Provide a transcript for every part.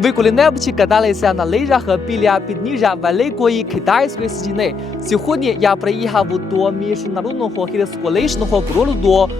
Ви коли-небудь каталися на лижах біля підніжжя великої китайської стіни. Сьогодні я приїхав до міжнародного гірськолижного курорту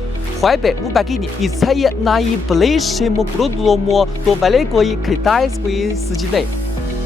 Хуайбе у Пекіні, і це є найближчим курортом до великої китайської стіни.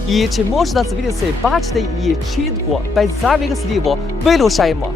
І чи можна звідси бачити її чітко, без зайвих слів? Вирушаємо!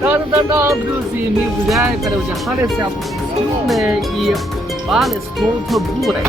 Та-да-да, друзі, ми вже переодягалися костюми і мали сноуборди.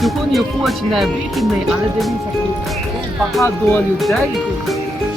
Сьогодні хоч не вихідний, але дивіться, тут багато людей.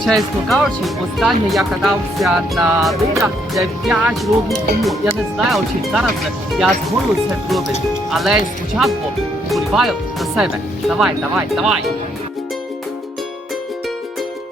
Чесно кажучи, останнє я катався на лижах вже 5 років тому. Я не знаю, чи зараз я зможу це зробити. Але спочатку вболіваю за себе. Давай, давай, давай.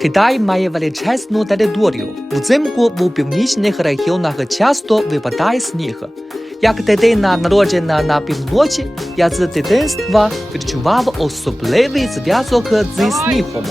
Китай має величезну територію. Взимку у північних регіонах часто випадає сніг. Як дитина народжена на півночі, я з дитинства відчував особливий зв'язок зі снігом.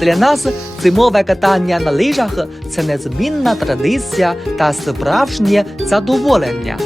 Для нас зимове катання на лижах це незмінна традиція та справжнє задоволення.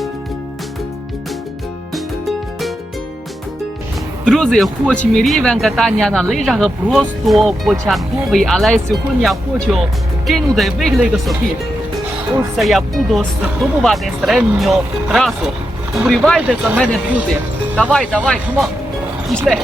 Друзі, хоч мій рівень катання на лижах просто початковий, але сьогодні я хочу кинути виклик собі. Ось я буду спробувати середню трасу. Вболівайте за мене, друзі. Давай, давай, камон. Пішли.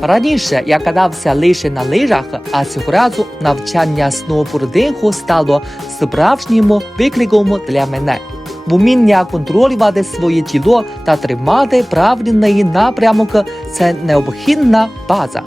Раніше я катався лише на лижах, а цього разу навчання сноубордингу стало справжнім викликом для мене. Вміння контролювати своє тіло та тримати правильний напрямок це необхідна база.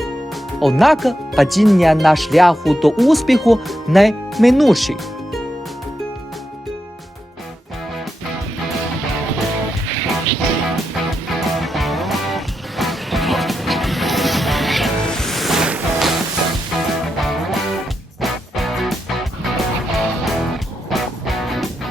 Однак падіння на шляху до успіху не минучі.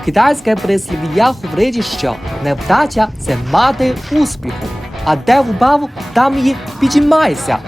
Китайське прислів'я говорить, що невдача це мати успіху, а де впав, там і підіймайся.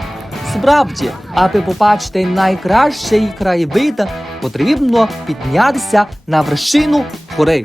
Справді, аби побачити найкращий краєвид, потрібно піднятися на вершину гори.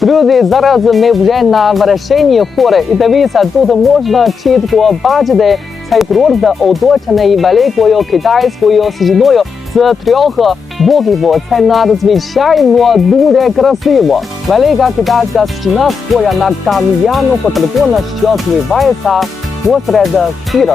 Друзі, зараз ми вже на вершині гори. І дивіться, тут можна чітко бачити цей курорт оточений великою китайською стіною з трьох боків. Це надзвичайно дуже красиво. Велика китайська стіна схожа на кам'яну фотофон, що звивається посеред гір.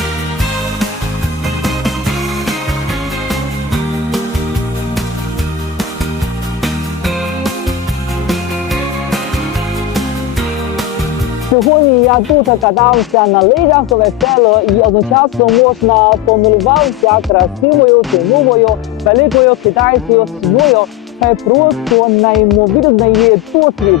Сьогодні я тут катався на лижах весело і одночасно можна помилуватися красивою зимовою великою китайською стіною. Це просто неймовірний досвід.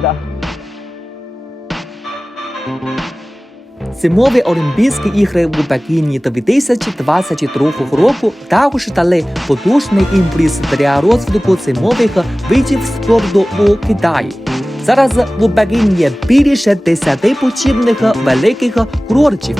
Зимові Олімпійські ігри у Пекіні 2022 року також дали потужний імпульс для розвитку зимових видів спорту у Китаї. Зараз у Пекіні є більше 10 подібних великих курортів,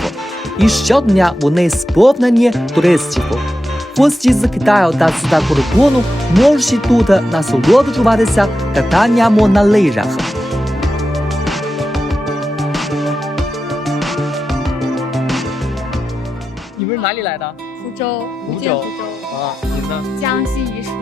і щодня вони сповнені туристів. Гості з Китаю та з-за кордону можуть тут насолоджуватися катанням на лижах. 你们是哪里来的？福州，福州福建福州，啊，您呢？江西宜春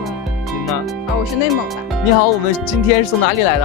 您呢？啊，我是内蒙的。你好，我们今天是从哪里来的？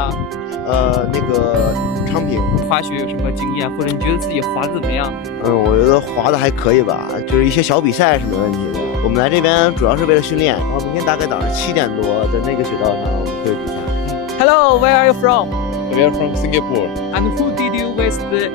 呃，那个昌平，滑雪有什么经验，或者你觉得自己滑的怎么样？嗯，我觉得滑的还可以吧，就是一些小比赛是没问题的。我们来这边主要是为了训练，然后明天大概早上七点多在那个雪道上我们会比赛。 Hello, where are you from? We are from Singapore. And who did you with the?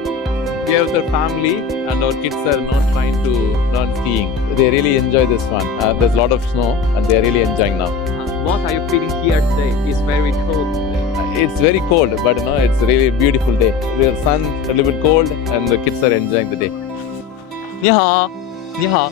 We have the family, and our kids are not trying to learn skiing. They really enjoy this one. Uh, there's a lot of snow, and they are really enjoying now. What are you feeling here today? It's very cold. Uh, It's very cold, but know it's really beautiful day. The sun a little bit cold, and the kids are enjoying the day. 你好，你好，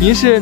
您是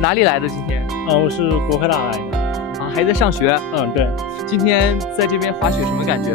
哪里来的？今天啊，我是国科大来的。啊，还在上学。嗯，对。今天在这边滑雪什么感觉？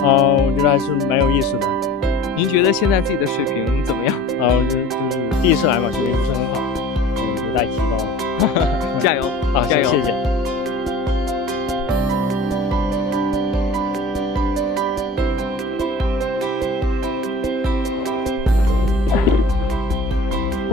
啊，我觉得还是蛮有意思的。您觉得现在自己的水平怎么样？啊，我觉得就是第一次来嘛，水平不是很好，嗯，有待提高。加油 啊，加油！谢谢。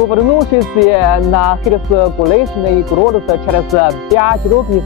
Повернувшись на гірськолижний курорт через 5 років,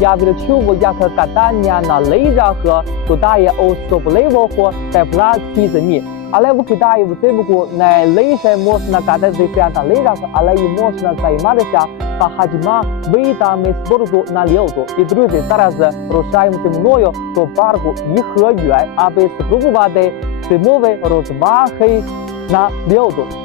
я відчув, як катання на лижах додає особливого тепла цій зимі. Але в Китаї взимку не лише можна кататися на лижах, але й можна займатися багатьма видами спорту на льоду. І друзі, зараз рушаємо зі мною до парку Їхеюань, аби спробувати зимові розваги на льоду.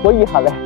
Поїхали!